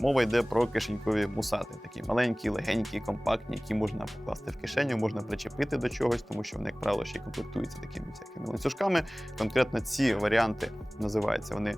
Мова йде про кишенькові мусати, такі маленькі, легенькі, компактні, які можна покласти в кишеню, можна причепити до чогось, тому що вони, як правило, ще й комплектуються такими всякими ланцюжками. Конкретно ці варіанти називаються вони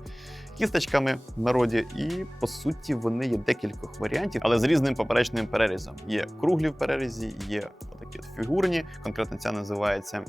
кісточками в народі, і по суті вони є декількох варіантів, але з різним поперечним перерізом. Є круглі в перерізі, є отакі от фігурні. Конкретно ця називається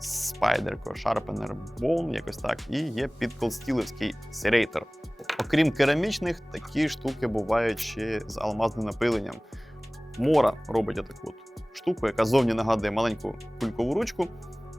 Spider Sharpener Bone, якось так, і є підколстілевський серейтор. Окрім керамічних, такі штуки бувають ще з алмазним напиленням. Мора робить таку штуку, яка зовні нагадує маленьку кулькову ручку.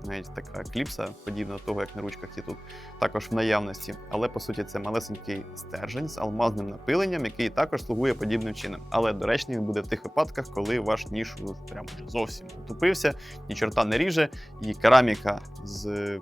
Навіть така кліпса, подібна до того, як на ручках є тут, також в наявності. Але по суті це малесенький стержень з алмазним напиленням, який також слугує подібним чином. Але доречний він буде в тих випадках, коли ваш ніж прямо зовсім утупився, ні чорта не ріже, і кераміка з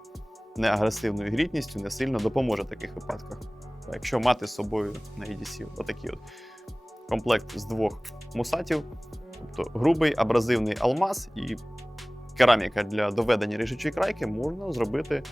неагресивною грітністю не сильно допоможе в таких випадках. Якщо мати з собою на EDC отакий от комплект з двох мусатів, тобто грубий абразивний алмаз і кераміка для доведення ріжучої крайки, можна зробити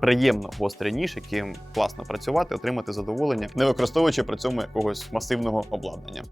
приємно гострий ніж, яким класно працювати, отримати задоволення, не використовуючи при цьому якогось масивного обладнання.